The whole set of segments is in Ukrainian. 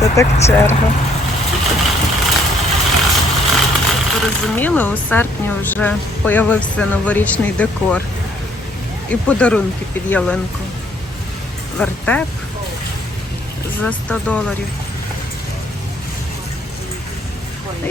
Це так черга. Розуміли, у серпні вже появився новорічний декор і подарунки під ялинку. Вертеп за 100 доларів.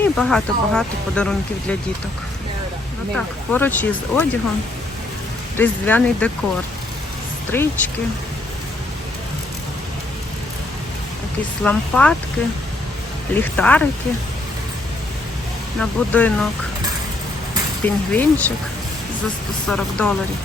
І багато-багато подарунків для діток. Ну так, поруч із одягом різдвяний декор, стрічки, якісь лампадки, ліхтарики на будинок, пінгвінчик за 140 доларів.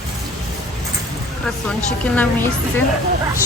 Красунчики на місці.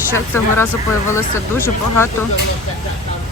Ще цього разу появилося дуже багато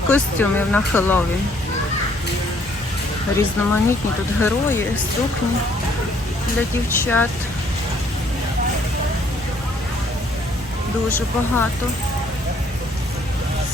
костюмів на Хеллоуін. Різноманітні тут герої, сукні для дівчат. Дуже багато.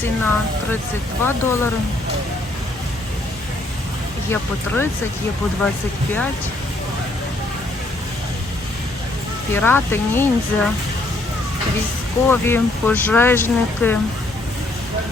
Ціна 32 долари. Є по 30, є по 25. Пірати, ніндзя, військові, пожежники.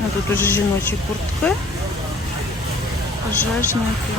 Ну, Тут уже жіночі куртки. Пожежники.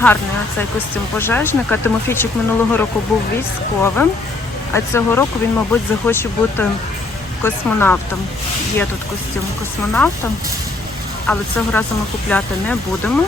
Гарний оцей костюм пожежника. Тимофійчик минулого року був військовим, а цього року він, мабуть, захоче бути космонавтом. Є тут костюм космонавта, але цього разу ми купляти не будемо.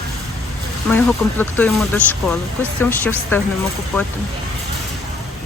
Ми його комплектуємо до школи. Костюм ще встигнемо купити.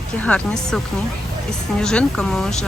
Такі гарні сукні із сніжинками вже.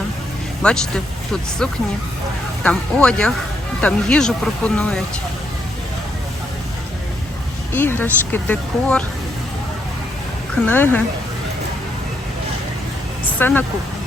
Бачите, тут сукні, там одяг, там їжу пропонують. Іграшки, декор, книги. Все на купу.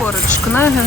Поруч книги,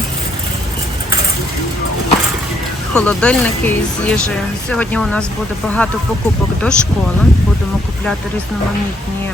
холодильники із їжею. Сьогодні у нас буде багато покупок до школи. Будемо купляти різноманітні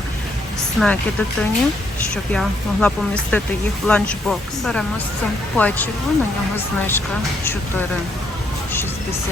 снеки дитині, щоб я могла помістити їх в ланчбокс. Беремо з цим печиво, на нього знижка 4,60.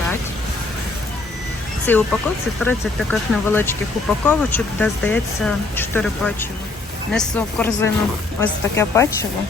В цій упаковці 30 таких невеличких упаковочок, де здається 4 печива. Несу в корзину ось таке печиво.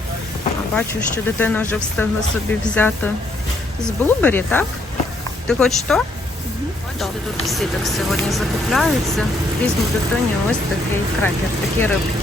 А бачу, що дитина вже встигла собі взяти з блубері, так? Ти хочеш то? Бачите, тут всі так сьогодні закупляються. Візьму дитині ось такий крекер, такі рибки.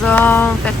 За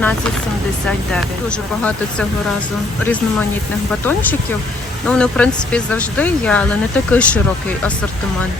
15,79. Дуже багато цього разу різноманітних батончиків. Ну, вони, в принципі, завжди є, але не такий широкий асортимент.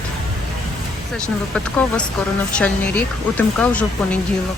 Це ж не випадково, скоро навчальний рік. У Тимка вже в понеділок.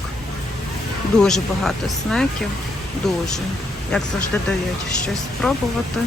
Дуже багато снеків. Дуже. Як завжди дають щось спробувати.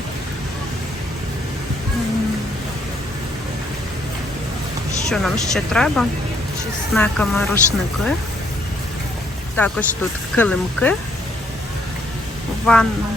Що нам ще треба? Чи снеками рушники. Також тут килимки, ванна,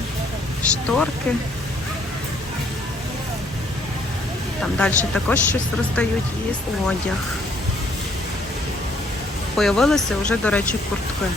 шторки. Там далі також щось роздають їсти. Одяг. Появилися вже, до речі, куртки.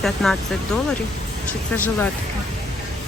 15 доларів. Чи це жилетки?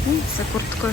Ні, це куртки.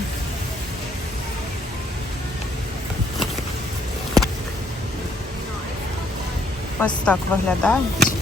Ось так виглядають.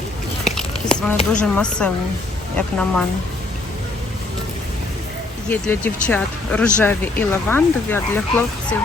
Вони дуже масивні, як на мене. Є для дівчат рожеві і лавандові, а для хлопців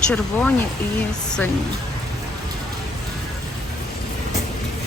червоні і сині.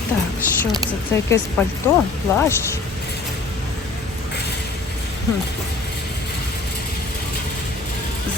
Так, що це? Це якесь пальто, плащ. Хм.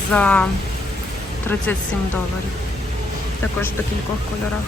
За 37 доларів. Також в декількох кольорах.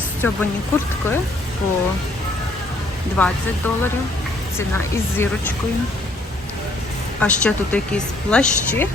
Стьобані куртки по 20 доларів. Ціна із зірочкою. А ще тут якісь плащі.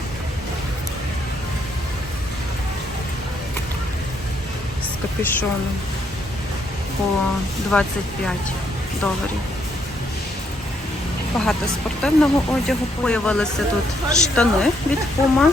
З капюшоном по 25 доларів. Багато спортивного одягу. Появилися тут штани від Puma.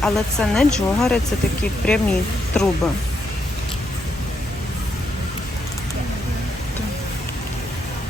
Але це не джогари, це такі прямі труби.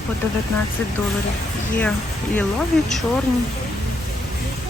По 19 доларів. Є лілові, чорні,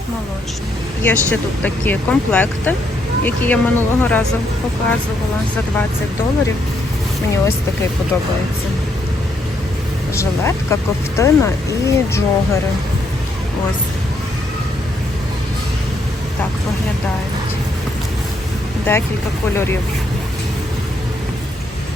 молочні. Є ще тут такі комплекти які я минулого разу показувала за 20 доларів. Мені ось такий подобається. Жилетка, ковтина і джогери. Ось. Так виглядають. Декілька кольорів.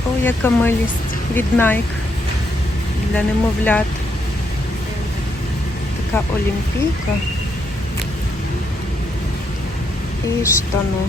О, яка милість від Nike для немовлят. Така олімпійка. І штану.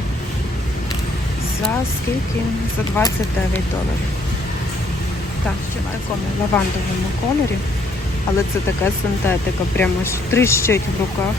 За скільки? За 29 доларів. Так, в такому лавандовому кольорі. Але це така синтетика, прямо аж тріщить в руках.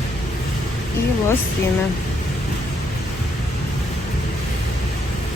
І лосіни.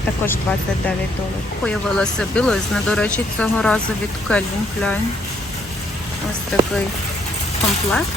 Також 29 доларів. Появилася білизна, до речі, цього разу від Calvin Klein. Ось такий комплект.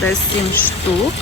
Де 7 штук.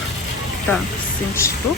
Так, 7 штук.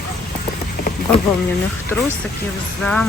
Бавовняних трусиків за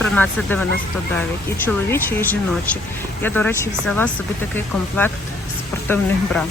13,99. І чоловічі, і жіночі. Я, до речі, взяла собі такий комплект спортивних бра.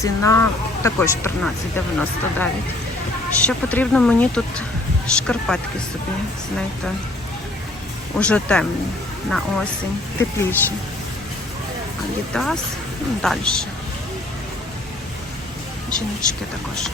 Ціна також 13,99. Ще потрібно мені тут шкарпетки собі, знаєте, уже темні на осінь, тепліші. Адідас, ну, далі. Жіночки також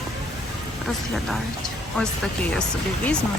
розглядають. Ось такі я собі візьму.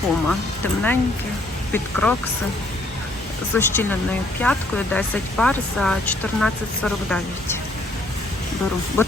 Пума темненькі, під крокси з ущільненою п'яткою 10 пар за 14,49. Беру, бо.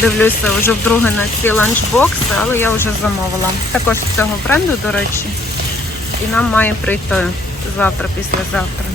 Дивлюся вже вдруге на ці ланчбокси, але я вже замовила. Також з цього бренду, до речі, і нам має прийти завтра, післязавтра.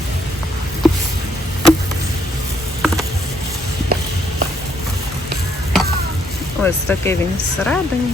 Ось такий він всередині.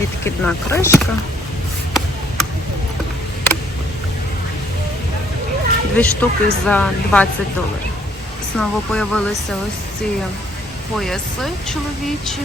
Відкидна кришка. Дві штуки за 20 доларів. Знову появилися ось ці пояси чоловічі.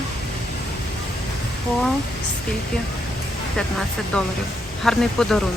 По скільки? 15 доларів. Гарний подарунок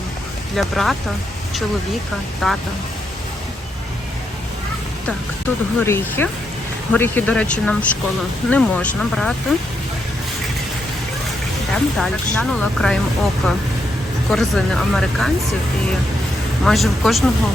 для брата, чоловіка, тата. Так, тут горіхи. Горіхи, до речі, нам в школу не можна брати. Йдемо далі. Глянула краєм ока в корзини американців і майже в кожного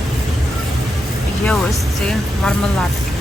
є ось ці мармеладки.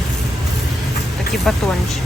Такі батончики.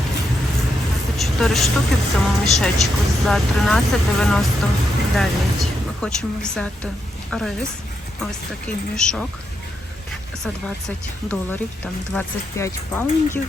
4 штуки в цьому мішечку за 13,99. Ми хочемо взяти рис. Ось такий мішок за 20 доларів, там 25 паундів,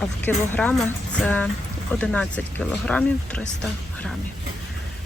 а в кілограмах це 11 кілограмів 300 грамів.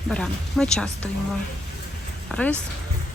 Беремо. Ми часто їмо рис,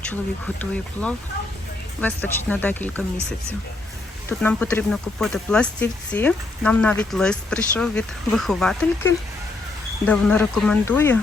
чоловік готує плов, вистачить на декілька місяців. Тут нам потрібно купити пластівці. Нам навіть лист прийшов від виховательки, де вона рекомендує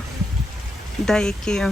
деякі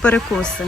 перекуси.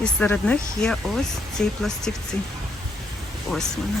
І серед них є ось ці пластівці. Ось вони.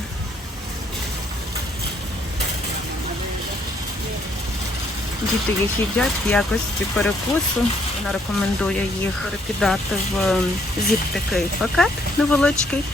Діти їх їдять в якості перекусу. Вона рекомендує їх перекидати в зіп такий пакет невеличкий,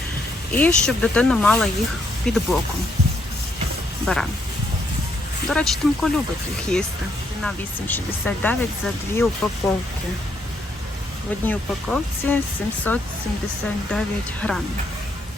і щоб дитина мала їх під боком. Беремо. До речі, Тимко любить їх їсти. Ціна 8,69 за дві упаковки. В одній упаковці 779 грамів.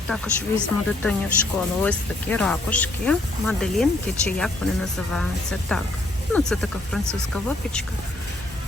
Також візьму дитині в школу ось такі ракушки, маделінки, чи як вони називаються. Так, ну це така французька випічка.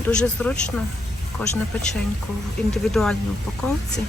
Дуже зручно. Кожне печенько в індивідуальній упаковці.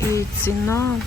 І ціна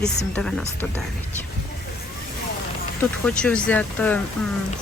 8,99. Тут хочу взяти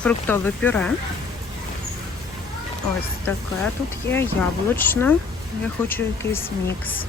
фруктове пюре. Ось таке тут є яблучне. Я хочу якийсь мікс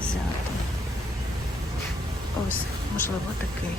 взяти. Ось, можливо, такий.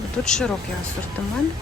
Ну, Тут широкий асортимент.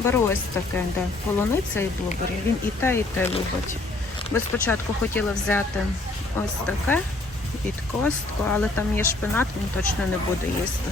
Беру ось таке, де полуниця і блубері. Він і те, і те любить. Ми спочатку хотіли взяти ось таке від костку, але там є шпинат, він точно не буде їсти.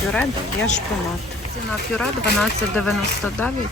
Пюре є шпинат. Ціна пюре 12,99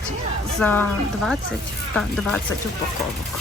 за 20 та 20 упаковок.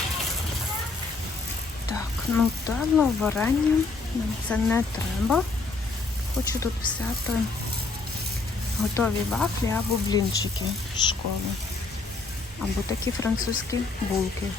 Так. нутелла, варення. Нам це не треба. Хочу тут взяти готові вафлі або блінчики в школу. Або такі французькі булки.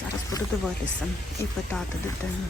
Зараз буду дивитися і питати дитину.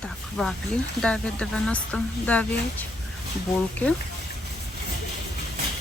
Так, вафлі 9,99, булки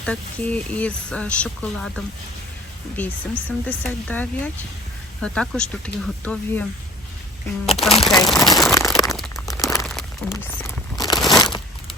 такі із е, шоколадом 8,79. А також тут є готові панкейки. Ось.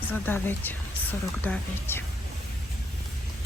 За 9,49.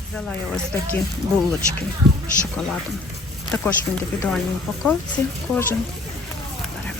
Взяла я ось такі булочки з шоколадом. Також в індивідуальній упаковці кожен. Беремо.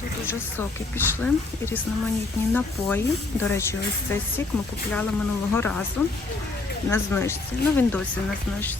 Тут уже соки пішли і різноманітні напої. До речі, ось цей сік ми купляли минулого разу на знижці. Ну, він досі на знижці.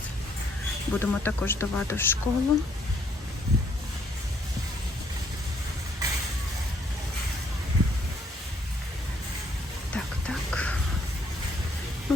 Будемо також давати в школу.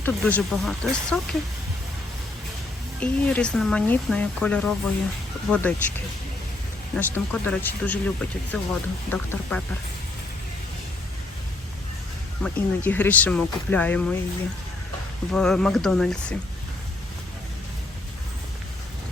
Ну тут дуже багато соків і різноманітної кольорової водички. Наш Тимко, до речі, дуже любить оцю воду, доктор Пепер. Ми іноді грішимо, купляємо її в Макдональдсі.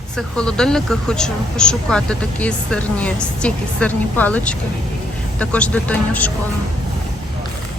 В цих холодильниках хочу пошукати такі сирні стіки, сирні палички. Також дитині в школу.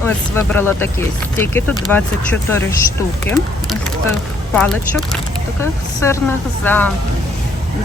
Ось вибрала такі стіки. Тут 24 штуки. Ось цих паличок таких сирних за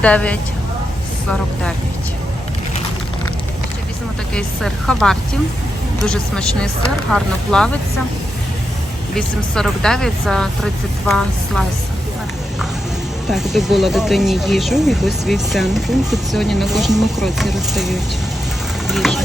9,49. Ще візьму такий сир Хаварті. Дуже смачний сир, гарно плавиться. 8,49 за 32 слайси. Так, добула дитині їжу, якусь вівсянку. Тут сьогодні на кожному кроці роздають їжу.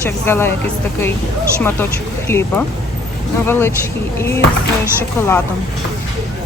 Ще взяла якийсь такий шматочок хліба невеличкий і з шоколадом.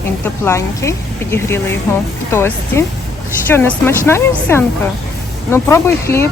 Він тепленький, підігріли його в тості. Що, не смачна вівсянка? Ну пробуй хліб.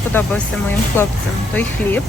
Сподобався моїм хлопцям той хліб.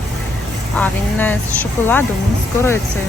А він не з шоколадом, він з корицею.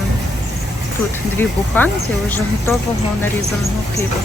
Тут дві буханки вже готового нарізаного хліба.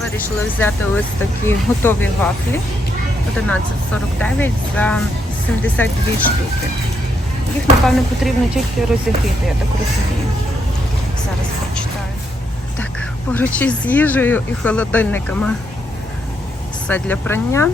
Вирішила взяти ось такі готові вафлі. 11,49 за 72 штуки. Їх, напевно, потрібно тільки розігріти, я так розумію. Зараз прочитаю. Так, поруч із їжею і холодильниками. Все для прання.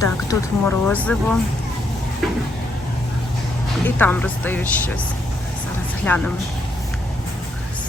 Так, тут морозиво. І там роздають щось. Зараз глянемо.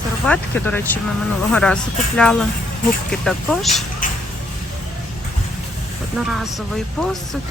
Серветки, до речі, ми минулого разу купляли. Губки також. Одноразовий посуд.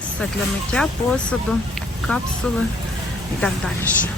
Все для миття посуду, капсули і так далі.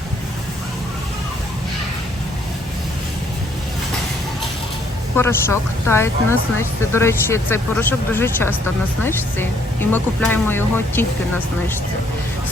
Порошок тайт на знижці. До речі, цей порошок дуже часто на знижці, і ми купляємо його тільки на знижці.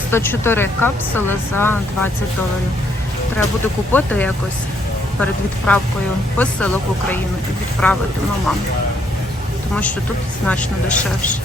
104 капсули за 20 доларів. Треба буде купити якось перед відправкою посилок в Україну і відправити мамам. Тому що тут значно дешевше.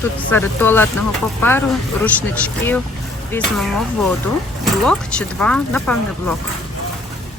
Тут серед туалетного паперу, рушничків візьмемо воду, блок чи два, напевне, блок.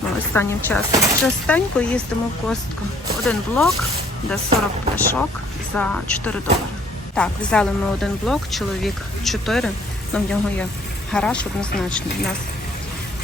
Ми останнім часом частенько їздимо в костку. Один блок, де 40 пляшок за 4 долари. Так, взяли ми один блок, чоловік 4, ну в нього є гараж однозначно. У нас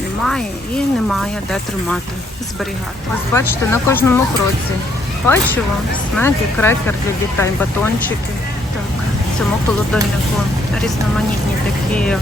немає і немає де тримати, зберігати. Ось бачите, на кожному кроці печиво, снеки, крекер для дітей, батончики. Так, в цьому холодильнику різноманітні такі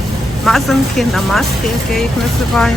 мазанки, намазки, як я їх називаю.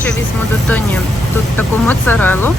Ще візьму дитині тут таку моцарелу,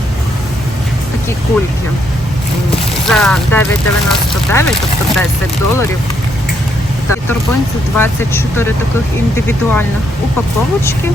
такі кульки за 9,99, тобто 10 доларів. І торбинці 24 таких індивідуальних упаковочки,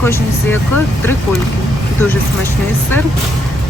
кожній з яких три кульки. Дуже смачний сир.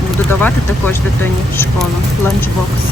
Буду давати також дитині в школу. Ланчбокс.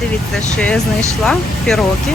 Дивіться, що я знайшла піроги.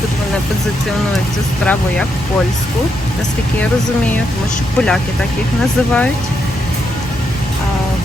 Тут вони позиціонують цю страву як польську, наскільки я розумію, тому що поляки так їх називають.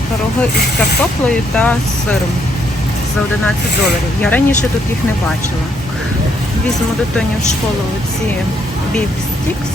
Пироги із картоплею та сиром за 11 доларів. Я раніше тут їх не бачила. Візьму дитині в школу ці біф стікс,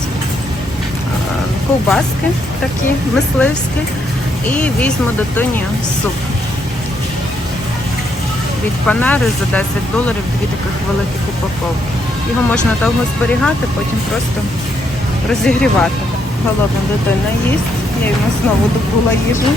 ковбаски такі мисливські І візьму до Тоні суп. Від панери за 10 доларів дві таких великих упаковки. Його можна довго зберігати, потім просто розігрівати. Голодна дитина їсть. Я йому знову добула їжу.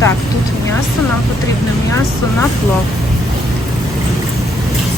Так, тут м'ясо, нам потрібно м'ясо на плов.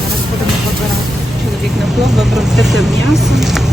Зараз будемо вибирати. Чоловік на плов вибрав таке м'ясо.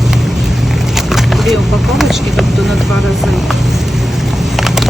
Дві упаковочки, тобто на два рази.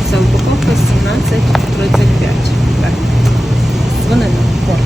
Ця упаковка 17,35. Так. Свинина. Порк.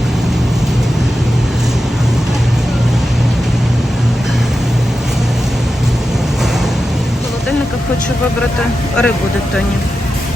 В холодильника хочу вибрати рибу дитині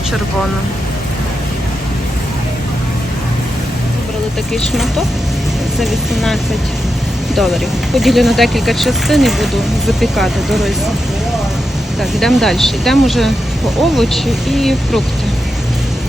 червону. Вибрали такий шматок за 18 доларів. Поділю на декілька частин і буду запікати до рису. Так, йдемо далі. Йдемо вже по овочі і фрукти.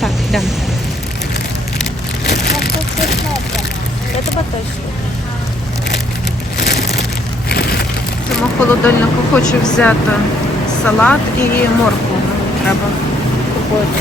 Так, йдемо. Я тебе Тому в холодильнику хочу взяти салат і моркву. Треба купити.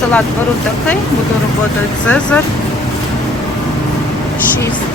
Салат беру такий, буду робити цезар. 6 е,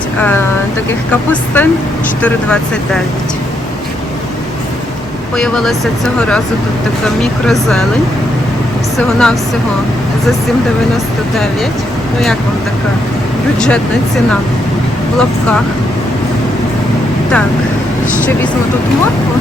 таких капустин, 4,29. Появилася цього разу тут така мікрозелень. Всього-навсього за 7,99. Ну як вам така бюджетна ціна в лапках. Так, ще візьму тут моркву.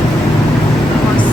Ось.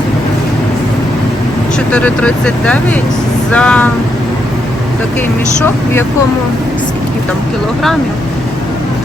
4,39 за такий мішок, в якому скільки там кілограмів?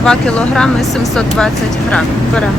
2 кілограми 720 грамів. Беремо.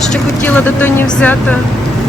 Ще хотіла дитині взяти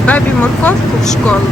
бебі морковку в школу,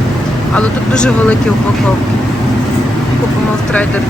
але тут дуже великі упаковки. Купимо в трейдер.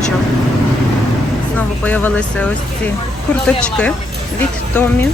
Знову з'явилися ось ці курточки від Томі.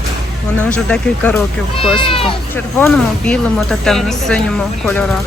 Вони вже декілька років в костку. В червоному, білому та темно-синьому кольорах.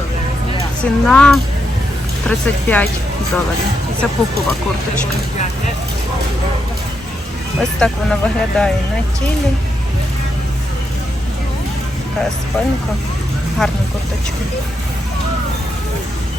Ціна 35 доларів. Це пухова курточка. Ось так вона виглядає на тілі. Така спинка. Гарна курточка.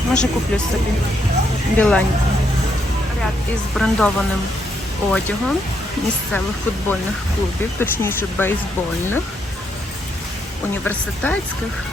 Може куплю собі біленьку. Ряд із брендованим одягом місцевих футбольних клубів, точніше бейсбольних, університетських.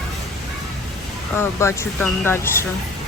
Е, Бачу там далі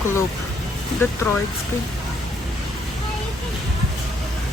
клуб Детройтський.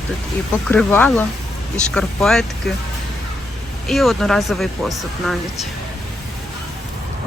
Тут і покривало, і шкарпетки, і одноразовий посуд навіть.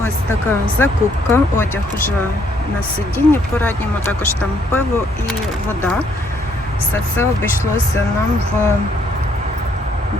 Ось така закупка, одяг вже на сидінні передньому, також там пиво і вода. Все це обійшлося нам в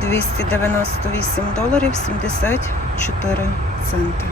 298 доларів 74 центи.